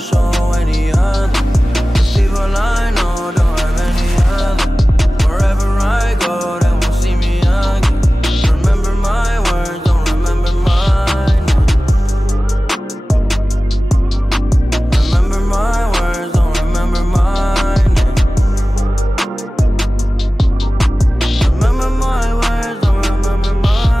show any other. People lying.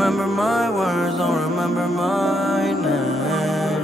remember my words, don't remember my name. Eh.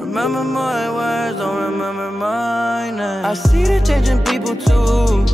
Remember my words, don't remember my name. Eh. I see the changing people too.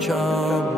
To